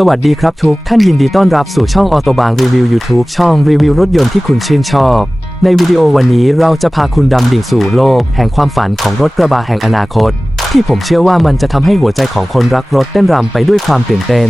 สวัสดีครับทุกท่านยินดีต้อนรับสู่ช่องออโตบางรีวิว YouTube ช่องรีวิวรถยนต์ที่คุณชื่นชอบ ในวิดีโอวันนี้เราจะพาคุณดำดิ่งสู่โลก แห่งความฝันของรถกระบะแห่งอนาคต ที่ผมเชื่อว่ามันจะทำให้หัวใจของคนรักรถเต้นรำไปด้วยความตื่นเต้น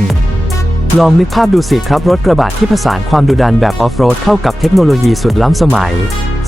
ลองนึกภาพดูสิครับรถกระบะที่ผสานความดุดันแบบออฟโรดเข้ากับเทคโนโลยีสุดล้ำสมัย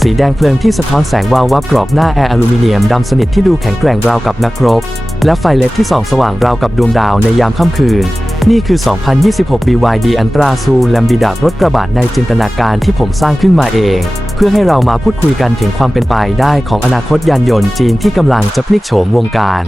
สีแดงเพลิงที่สะท้อนแสงวาววับกรอบหน้าแอร์อลูมิเนียมดำสนิทที่ดูแข็งแกร่งราวกับนักรบและไฟเล็ดที่ส่องสว่างราวกับดวงดาวในยามค่ำคืน นี่คือ 2026 BYD u n t r a s u Lambda รถกระบะในจินตนาการที่ผมสร้างขึ้นมาเอง เพื่อให้เรามาพูดคุยกันถึงความเป็นไปได้ของอนาคตยานยนต์จีนที่กำลังจะพลิกโฉมวงการ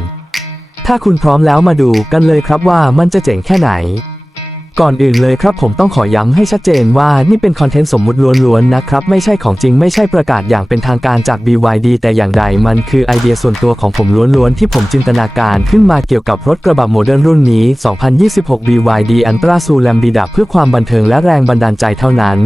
ถ้าคุณพร้อมแล้วมาดูกันเลยครับว่ามันจะเจ๋งแค่ไหน ก่อนอื่นเลยครับผมต้องขอย้ำให้ชัดเจนว่านี่เป็นคอนเทนต์สมมุติล้วนๆนะครับ ไม่ใช่ของจริงไม่ใช่ประกาศอย่างเป็นทางการจาก BYD แต่อย่างใดมันคือไอเดียส่วนตัวของผมล้วนๆ ที่ผมจินตนาการขึ้นมาเกี่ยวกับรถกระบะโมเดิร์นรุ่นนี้ 2026 BYD Antra s u Lambda เพื่อความบันเทิงและแรงบันดาลใจเท่านั้น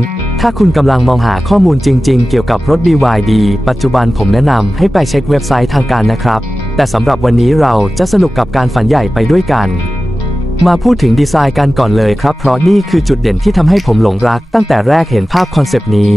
ถ้าคุณกำลังมองหาข้อมูลจริง ๆ เกี่ยวกับรถ BYD ปัจจุบันผมแนะนำให้ไปเช็คเว็บไซต์ทางการนะครับ แต่สำหรับวันนี้เราจะสนุกกับการฝันใหญ่ไปด้วยกัน มาพูดถึงดีไซน์กันก่อนเลยครับ เพราะนี่คือจุดเด่นที่ทำให้ผมหลงรัก ตั้งแต่แรกเห็นภาพคอนเซปต์นี้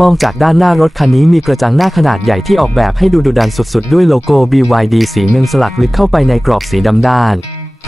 มองจากด้านหน้ารถคันนี้มีกระจังหน้าขนาดใหญ่ที่ออกแบบให้ดูดุดันสุดๆ ด้วยโลโก้ BYD สีเงินสลักลึกเข้าไปในกรอบสีดำด้าน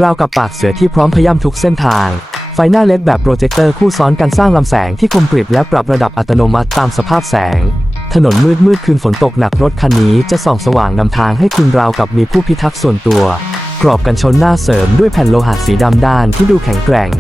ราวกับปากเสือที่พร้อมพย่ำทุกเส้นทาง ไฟหน้าเลดแบบโปรเจคเตอร์คู่ซ้อนกันสร้างลำแสงที่คมกริบและปรับระดับอัตโนมัติตามสภาพแสง ถนนมืดมืดๆคืนฝนตกหนักรถคันนี้จะส่องสว่างนำทางให้คุณราวกับมีผู้พิทักษ์ส่วนตัว กรอบกันชนหน้าเสริมด้วยแผ่นโลหะสีดำด้านที่ดูแข็งแกร่ง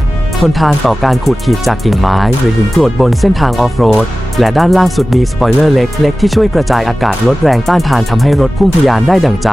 ทนทานต่อการขูดขีดจากกิ่งไม้หรือหินกรวดบนเส้นทางออฟโรด และด้านล่างสุดมีสปอยเลอร์เล็กๆที่ช่วยกระจายอากาศลดแรงต้านทานทำให้รถพุ่งทะยานได้ดังใจ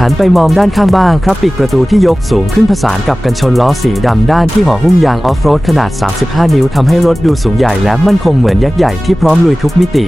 หันไปมองด้านข้างบ้างครับปีกประตูที่ยกสูงขึ้นผสานกับกันชนล้อสีดำด้านที่ห่อหุ้มยางออฟโรดขนาด 35 นิ้วทำให้รถดูสูงใหญ่และมั่นคงเหมือนยักษ์ใหญ่ที่พร้อมลุยทุกมิติ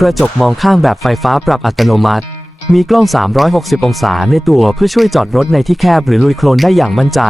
กระจกมองข้างแบบไฟฟ้าปรับอัตโนมัติ มีกล้อง 360 องศาในตัวเพื่อช่วยจอดรถในที่แคบหรือลุยโคลนได้อย่างมั่นใจ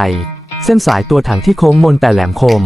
เส้นสายตัวถังที่โค้งมนแต่แหลมคม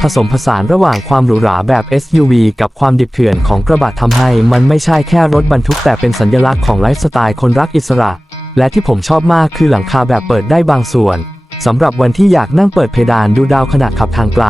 ผสมผสานระหว่างความหรูหราแบบ SUV กับความดิบเถื่อนของกระบะทำให้ มันไม่ใช่แค่รถบรรทุกแต่เป็นสัญลักษณ์ของไลฟ์สไตล์คนรักอิสระ และที่ผมชอบมากคือหลังคาแบบเปิดได้บางส่วนสำหรับวันที่อยากนั่งเปิดเพดานดูดาวขณะขับทางไกล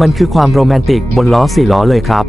มันคือความโรแมนติกบนล้อสี่ล้อเลยครับ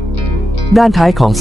ด้านท้ายของ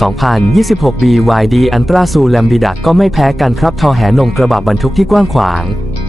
2026 BYD Antra s u Lambida ก็ไม่แพ้กันครับทอแหนงกระบะบรรทุกที่กว้างขวาง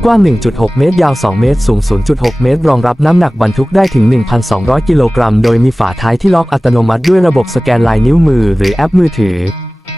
กว้าง 1.6 เมตร ยาว 2 เมตร สูง 0.6 เมตร รองรับน้ำหนักบรรทุกได้ถึง 1,200 กิโลกรัม โดยมีฝาท้ายที่ล็อกอัตโนมัติด้วยระบบสแกนลายนิ้วมือหรือแอปมือถือ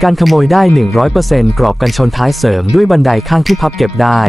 การขโมยได้ 100%กรอบกันชนท้ายเสริมด้วยบันไดข้างที่พับเก็บได้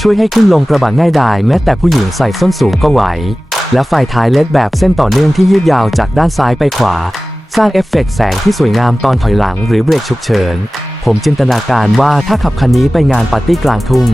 ช่วยให้ขึ้นลงกระบะง่ายดายแม้แต่ผู้หญิงใส่ส้นสูงก็ไหว และไฟท้ายเลดแบบเส้นต่อเนื่องที่ยืดยาวจากด้านซ้ายไปขวา สร้างเอฟเฟกต์แสงที่สวยงามตอนถอยหลังหรือเบรกฉุกเฉิน ผมจินตนาการว่าถ้าขับคันนี้ไปงานปาร์ตี้กลางทุ่ง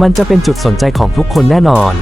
มันจะเป็นจุดสนใจของทุกคนแน่นอน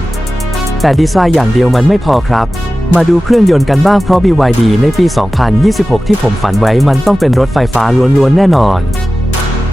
แต่ดีไซน์อย่างเดียวมันไม่พอครับ มาดูเครื่องยนต์กันบ้างเพราะ BYD ในปี 2026 ที่ผมฝันไว้มันต้องเป็นรถไฟฟ้าล้วนๆแน่นอน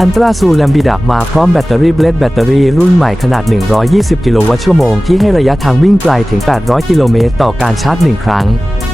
อันตราซูแลมบิดามาพร้อมแบตเตอรี่เบลดแบตเตอรี่รุ่นใหม่ขนาด 120 กิโลวัตต์ชั่วโมงที่ให้ระยะทางวิ่งไกลถึง 800 กิโลเมตรต่อการชาร์จ 1 ครั้ง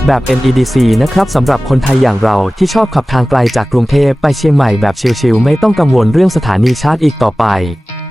แบบ NEDC นะครับสำหรับคนไทยอย่างเราที่ชอบขับทางไกลจากกรุงเทพไปเชียงใหม่แบบชิลๆไม่ต้องกังวลเรื่องสถานีชาร์จอีกต่อไป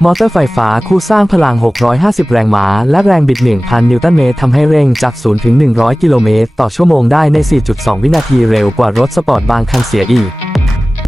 มอเตอร์ไฟฟ้าคู่สร้างพลัง 650 แรงม้า และแรงบิด 1,000 นิวตันเมตรทำให้เร่งจาก 0 ถึง 100 กิโลเมตร ต่อชั่วโมงได้ใน 4.2 วินาทีเร็วกว่ารถสปอร์ตบางคันเสียอีก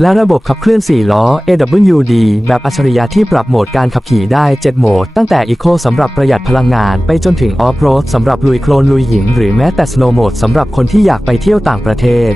และระบบขับเคลื่อน 4 ล้อ AWD แบบอัจฉริยะที่ปรับโหมดการขับขี่ได้ 7 โหมด ตั้งแต่ Eco สำหรับประหยัดพลังงาน ไปจนถึง Off-road สำหรับลุยโคลนลุยหินหรือแม้แต่ Snow Mode สำหรับคนที่อยากไปเที่ยวต่างประเทศ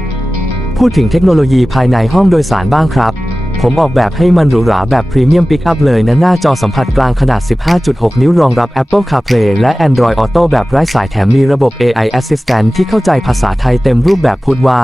พูดถึงเทคโนโลยีภายในห้องโดยสารบ้างครับผมออกแบบให้มันหรูหราแบบพรีเมียมปิกอัพเลยนะหน้าจอสัมผัสกลางขนาด 15.6 นิ้วรองรับ Apple CarPlay และ Android Auto แบบไร้สายแถมมีระบบ AI Assistant ที่เข้าใจภาษาไทยเต็มรูปแบบพูดว่า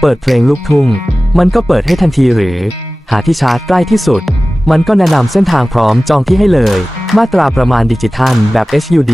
เปิดเพลงลูกทุ่ง มันก็เปิดให้ทันทีหรือ หาที่ชาร์จใกล้ที่สุด มันก็แนะนำเส้นทางพร้อมจองที่ให้เลย มาตราประมาณดิจิทัลแบบ HUD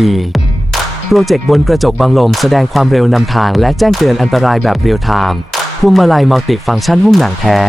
โปรเจกต์บนกระจกบังลมแสดงความเร็วนำทางและแจ้งเตือนอันตรายแบบเรียลไทม์พวงมาลัยมัลติฟังก์ชันหุ้มหนังแท้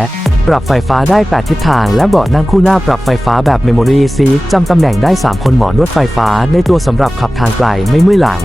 ปรับไฟฟ้าได้ 8 ทิศทาง และเบาะนั่งคู่หน้าปรับไฟฟ้าแบบเมมโมรีซีจำตำแหน่งได้ 3 คนหมอนวดไฟฟ้าในตัวสำหรับขับทางไกลไม่เมื่อยหลัง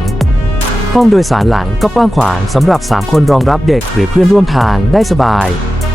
ห้องโดยสารหลังก็กว้างขวางสำหรับ 3 คนรองรับเด็กหรือเพื่อนร่วมทางได้สบาย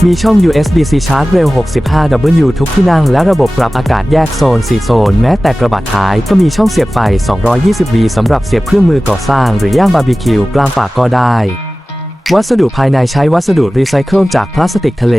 มีช่อง USB-C ชาร์จเร็ว 65W ทุกที่นั่งและระบบปรับอากาศแยกโซน 4 โซน แม้แต่กระบะท้ายก็มีช่องเสียบไฟ 220V สำหรับเสียบเครื่องมือก่อสร้างหรือย่างบาร์บีคิวกลางป่าก็ได้ วัสดุภายในใช้วัสดุรีไซเคิลจากพลาสติกทะเล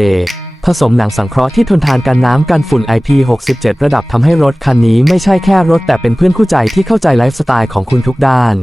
ผสมหนังสังเคราะห์ที่ทนทานกันน้ำกันฝุ่น IP67 ระดับทำให้รถคันนี้ไม่ใช่แค่รถแต่เป็นเพื่อนคู่ใจที่เข้าใจไลฟ์สไตล์ของคุณทุกด้าน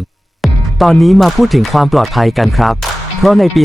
ตอนนี้มาพูดถึงความปลอดภัยกันครับ เพราะในปี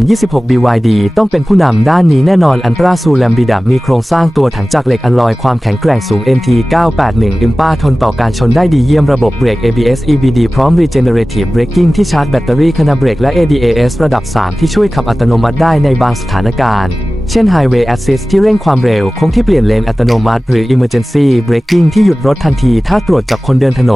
2026 BYD ต้องเป็นผู้นำด้านนี้แน่นอนอันตราซูแลมบิดับมีโครงสร้างตัวถังจากเหล็กอลลอยความแข็งแกร่งสูง NT 981อิมป้าทนต่อการชนได้ดีเยี่ยมระบบเบรก ABS EBD พร้อม Regenerative Braking ที่ชาร์จแบตเตอรี่ขณะเบรกและ ADAS ระดับ 3 ที่ช่วยขับอัตโนมัติได้ในบางสถานการณ์เช่น Highway Assist ที่เร่งความเร็ว คงที่เปลี่ยนเลนอัตโนมัติ หรือ Emergency Braking ที่หยุดรถทันทีถ้าตรวจจับคนเดินถน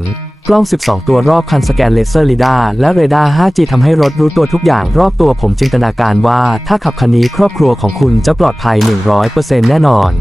น กล้อง 12 ตัวรอบคันสแกนเลเซอร์ลิดาและเรดาร์ 5G ทำให้รถรู้ตัวทุกอย่างรอบตัวผมจินตนาการว่า ถ้าขับคันนี้ครอบครัวของคุณจะปลอดภัย 100%แน่นอน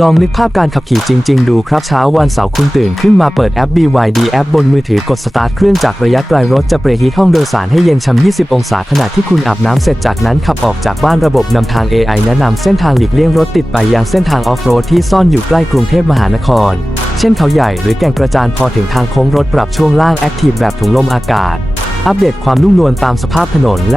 ลองนึกภาพการขับขี่จริง ๆ ดูครับเช้าวันเสาร์คุณตื่นขึ้นมาเปิดแอป BYD แอปบนมือถือกดสตาร์ทเครื่องจากระยะไกลรถจะเปรฮีทห้องโดยสารให้เย็นช่ำ20 องศาขณะที่คุณอาบน้ำเสร็จจากนั้นขับออกจากบ้านระบบนำทาง AI แนะนำเส้นทางหลีกเลี่ยงรถติดไปยังเส้นทางออฟโรดที่ซ่อนอยู่ใกล้กรุงเทพมหานคร เช่นเขาใหญ่หรือแก่งกระจานพอถึงทางโค้งรถปรับช่วงล่างแอคทีฟแบบถุงลมอากาศ อัปเดตความนุ่มนวลตามสภาพถนน แล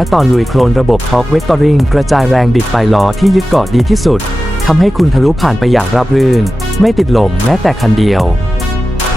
ะตอนลุยโคลนระบบทอร์กเวกตอริงกระจายแรงบิดไปล้อที่ยึดเกาะดีที่สุดทำให้คุณทะลุผ่านไปอย่างราบรื่น ไม่ติดลมแม้แต่คันเดียว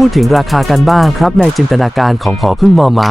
พูดถึงราคากันบ้างครับในจินตนาการของผอพึ่งมอมา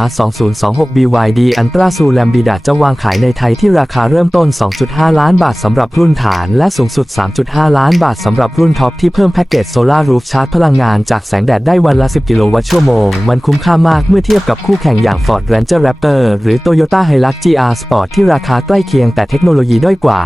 2026 BYD อันตราซูแลมบิดาจะวางขายในไทยที่ราคาเริ่มต้น 2.5 ล้านบาทสำหรับรุ่นฐาน และสูงสุด 3.5 ล้านบาทสำหรับรุ่นท็อปที่เพิ่มแพ็กเกจโซลารูฟชาร์จพลังงานจากแสงแดดได้วันละ 10 กิโลวัตต์ชั่วโมง มันคุ้มค่ามากเมื่อเทียบกับคู่แข่งอย่าง Ford Ranger Raptor หรือ Toyota Hilux GR Sport ที่ราคาใกล้เคียงแต่เทคโนโลยีด้อยกว่า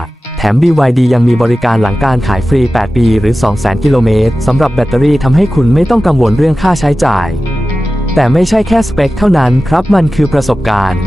ถม BYD ยังมีบริการหลังการขายฟรี 8 ปี หรือ 200,000 กิโลเมตรสำหรับแบตเตอรี่ทำให้คุณไม่ต้องกังวลเรื่องค่าใช้จ่าย แต่ไม่ใช่แค่สเปคเท่านั้นครับ มันคือประสบการณ์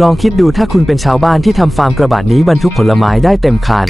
ลองคิดดูถ้าคุณเป็นชาวบ้านที่ทำฟาร์มกระบะนี้บรรทุกผลไม้ได้เต็มคัน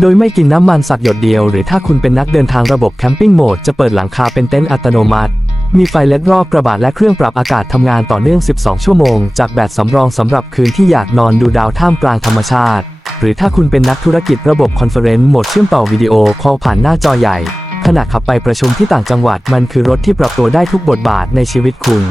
โดยไม่กินน้ำมันสักหยดเดียว หรือถ้าคุณเป็นนักเดินทางระบบแคมปิ้งโหมดจะเปิดหลังคาเป็นเต็นท์อัตโนมัติ มีไฟเล็ดรอบกระบะและเครื่องปรับอากาศทำงานต่อเนื่อง 12 ชั่วโมง จากแบตสำรองสำหรับคืนที่อยากนอนดูดาวท่ามกลางธรรมชาติ หรือถ้าคุณเป็นนักธุรกิจระบบคอนเฟอเรนซ์โหมดเชื่อมต่อวิดีโอคอลผ่านหน้าจอใหญ่ ขณะขับไปประชุมที่ต่างจังหวัดมันคือรถที่ปรับตัวได้ทุกบทบาทในชีวิตคุณ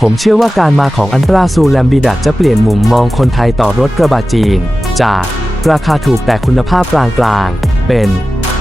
ผมเชื่อว่าการมาของอันตราซูแลมบิดัจะเปลี่ยนมุมมองคนไทยต่อรถกระบะจีน จากราคาถูกแต่คุณภาพกลางๆเป็น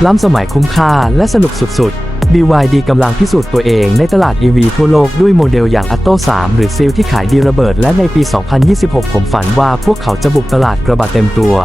ล้ำสมัยคุ้มค่าและสนุกสุดๆ BYD กำลังพิสูจน์ตัวเองในตลาด EV ทั่วโลกด้วยโมเดลอย่าง Atto 3 หรือ Seal ที่ขายดีระเบิด และในปี 2026 ผมฝันว่าพวกเขาจะบุกตลาดกระบะเต็มตัว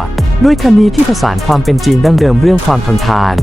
ด้วยคันนี้ที่ผสานความเป็นจีนดั้งเดิมเรื่องความทนทาน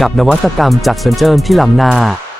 กับนวัตกรรมจากเซนเจอร์ที่ล้ำหน้า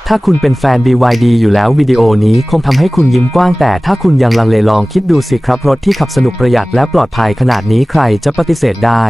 ถ้าคุณเป็นแฟน BYD อยู่แล้ววิดีโอนี้คงทำให้คุณยิ้มกว้างแต่ถ้าคุณยังลังเลลองคิดดูสิครับรถที่ขับสนุกประหยัดและปลอดภัยขนาดนี้ใครจะปฏิเสธได้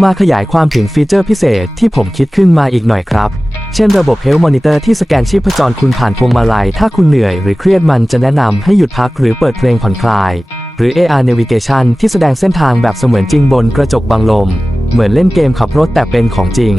มาขยายความถึงฟีเจอร์พิเศษที่ผมคิดขึ้นมาอีกหน่อยครับ เช่นระบบ Health Monitor ที่สแกนชีพจรคุณผ่านพวงมาลัย ถ้าคุณเหนื่อยหรือเครียดมันจะแนะนำให้หยุดพักหรือเปิดเพลงผ่อนคลาย หรือ AR Navigation ที่แสดงเส้นทางแบบเสมือนจริงบนกระจกบังลม เหมือนเล่นเกมขับรถแต่เป็นของจริง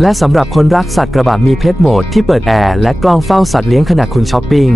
และสำหรับคนรักสัตว์กระบะมีเพจโหมดที่เปิดแอร์และกล้องเฝ้าสัตว์เลี้ยงขณะคุณช้อปปิ้ง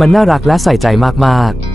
มันน่ารักและใส่ใจมากๆ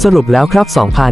สรุปแล้วครับ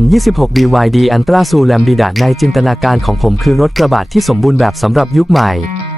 2026 BYD Ultra s u l a m b i d a ในจินตนาการของผมคือรถกระบะที่สมบูรณ์แบบสำหรับยุคใหม่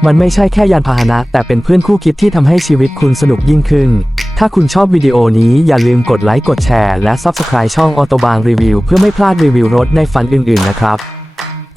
มันไม่ใช่แค่ยานพาหนะ แต่เป็นเพื่อนคู่คิดที่ทำให้ชีวิตคุณสนุกยิ่งขึ้น ถ้าคุณชอบวิดีโอนี้อย่าลืมกดไลค์กดแชร์และ Subscribe ช่องออโตบางรีวิวเพื่อไม่พลาดรีวิวรถในฝันอื่น ๆ นะครับ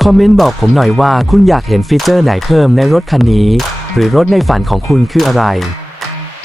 คอมเมนต์บอกผมหน่อยว่าคุณอยากเห็นฟีเจอร์ไหนเพิ่มในรถคันนี้ หรือรถในฝันของคุณคืออะไร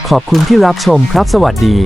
ขอบคุณที่รับชมครับ สวัสดี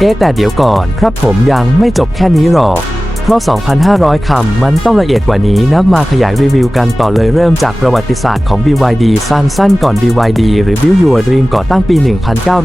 เอ๊แต่เดี๋ยวก่อนครับผมยังไม่จบแค่นี้หรอก เพราะ 2,500 คำมันต้องละเอียดกว่านี้นะมาขยายรีวิวกันต่อเลยเริ่มจากประวัติศาสตร์ของ BYD สั้นๆก่อน BYD หรือ Build Your Dream ก่อตั้งปี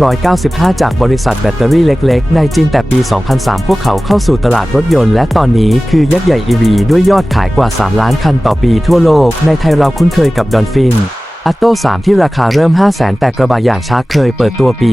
1995 จากบริษัทแบตเตอรี่เล็กๆ ในจีนแต่ปี 2003 พวกเขาเข้าสู่ตลาดรถยนต์และตอนนี้คือยักษ์ใหญ่ EV ด้วยยอดขายกว่า 3 ล้านคันต่อปีทั่วโลก ในไทยเราคุ้นเคยกับดอนฟิน อัตโต้3ที่ราคาเริ่ม 5 0 0แสนแต่กระบะอย่างชาร์กเคยเปิดตัวปี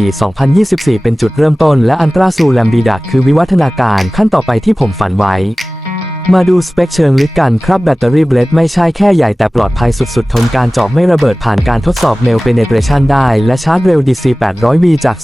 2024 เป็นจุดเริ่มต้นและอันตราซูแลมบีดักคือวิวัฒนาการขั้นต่อไปที่ผมฝันไว้ มาดูสเปคเชิงลึกกันครับแบตเตอรี่เบลดไม่ใช่แค่ใหญ่แต่ปลอดภัยสุดๆ ทนการเจาะไม่ระเบิดผ่านการทดสอบเมลเปเนเ r รชันได้ และชาร์จเร็ว DC 800V จาก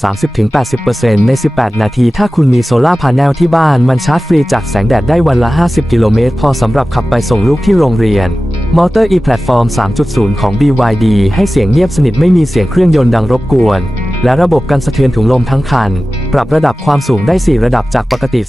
30-80%ใน 18 นาที ถ้าคุณมีโซลาร์พาร์เนลที่บ้านมันชาร์จฟรีจากแสงแดดได้วันละ 50 กิโลเมตร พอสำหรับขับไปส่งลูกที่โรงเรียนมอเตอร์ e Platform 3.0 ของ BYD ให้เสียงเงียบสนิทไม่มีเสียงเครื่องยนต์ดังรบกวน และระบบกันสะเทือนถุงลมทั้งคัน ปรับระดับความสูงได้ 4 ระดับจากปกติ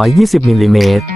220 มิลลิเมตร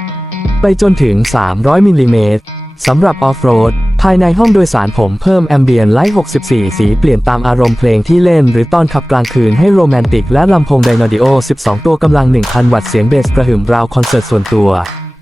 ไปจนถึง 300 มิลลิเมตรสำหรับออฟโรด ภายในห้องโดยสารผมเพิ่มแอมเบียนไลท์ 64 สีเปลี่ยนตามอารมณ์เพลงที่เล่น หรือตอนขับกลางคืนให้โรแมนติก และลำโพงไดโนดิโอ 12 ตัวกำลัง 1,000 วัตต์เสียงเบสกระหึ่มราวคอนเสิร์ตส่วนตัว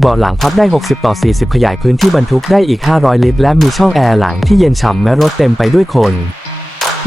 เบาะหลังพับได้ 60 ต่อ 40 ขยายพื้นที่บรรทุกได้อีก 500 ลิตร และมีช่องแอร์หลังที่เย็นฉ่ำแม้รถเต็มไปด้วยคน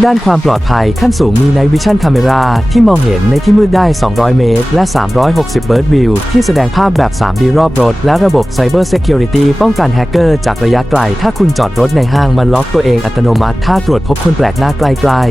ด้านความปลอดภัยขั้นสูงมี Night Vision Camera ที่มองเห็นในที่มืดได้ 200 เมตร และ 360 Bird View ที่แสดงภาพแบบ 3D รอบรถ และระบบ Cyber Security ป้องกันแฮกเกอร์จากระยะไกล ถ้าคุณจอดรถในห้างมันล็อกตัวเองอัตโนมัติ ถ้าตรวจพบคนแปลกหน้าใกล้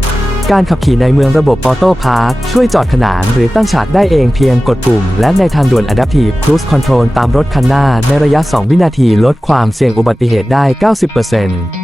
ๆการขับขี่ในเมืองระบบออโต้พาร์คช่วยจอดขนานหรือตั้งฉากได้เองเพียงกดปุ่ม และในทางด่วน Adaptive Cruise Control ตามรถคันหน้า ในระยะ 2 วินาทีลดความเสี่ยงอุบัติเหตุได้ 90%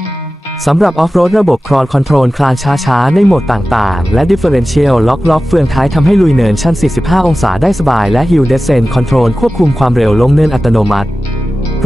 สำหรับออฟโรดระบบครอนคอนโทรลคลานช้าๆ ในโหมดต่างๆ และ Differential ล็อกล็อกเฟืองท้ายทำให้ลุยเนินชั้น 45 องศาได้สบาย และ Hill Descent Control ควบคุมความเร็วลงเนินอัตโนมัติ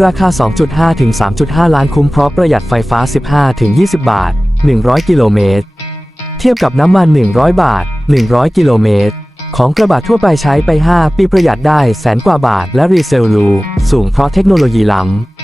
ราคา 2.5 ถึง 3.5 ล้านคุ้มเพราะประหยัดไฟฟ้า 15 ถึง 20 บาท 100 กิโลเมตร เทียบกับน้ำมัน 100 บาท 100 กิโลเมตร ของกระบะทั่วไปใช้ไป 5 ปีประหยัดได้แสนกว่าบาท และรีเซลลูสูงเพราะเทคโนโลยีล้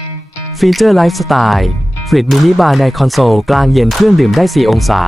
ำฟีเจอร์ไลฟ์สไตล์ ฟริดมินิบาร์ในคอนโซลกลางเย็นเครื่องดื่มได้ 4 องศา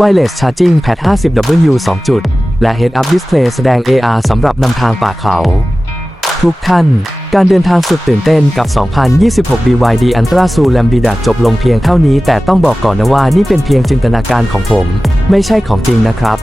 Wireless Charging Pad 50W 2 จุด และ Head Up Display แสดง AR สำหรับนำทางป่าเขา ทุกท่าน การเดินทางสุดตื่นเต้นกับ 2026 BYD Ultra s u l a m b i d a จบลงเพียงเท่านี้ แต่ต้องบอกก่อนนะว่านี่เป็นเพียงจินตนาการของผม ไม่ใช่ของจริงนะครับ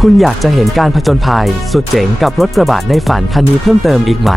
คุณอยากจะเห็นการผจญภัย สุดเจ๋งกับรถกระบะในฝันคันนี้เพิ่มเติมอีกไหม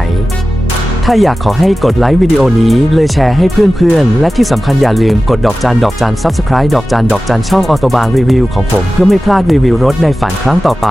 ถ้าอยากขอให้กดไลค์วิดีโอนี้เลยแชร์ให้เพื่อนๆ และที่สำคัญอย่าลืมกดดอกจันดอกจัน Subscribe ดอกจันดอกจันช่องออโตบางรีวิวของผมเพื่อไม่พลาดรีวิวรถในฝันครั้งต่อไป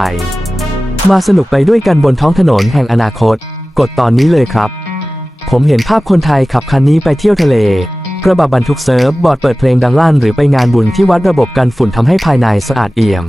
มาสนุกไปด้วยกันบนท้องถนนแห่งอนาคต กดตอนนี้เลยครับ ผมเห็นภาพคนไทยขับคันนี้ไปเที่ยวทะเลกระบะบรรทุกเซิร์ฟบอร์ดเปิดเพลงดังลั่นหรือไปงานบุญที่วัดระบบกันฝุ่นทำให้ภายในสะอาดเอี่ยม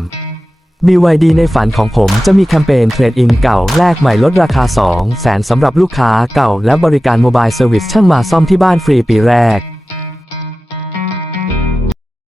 BYD ในฝันของผมจะมีแคมเปญเทรดอินเก่าแลกใหม่ลดราคา 2 0 0แสนสำหรับลูกค้าเก่าและบริการโมบายเซอร์วิสช่างมาซ่อมที่บ้านฟรีปีแรก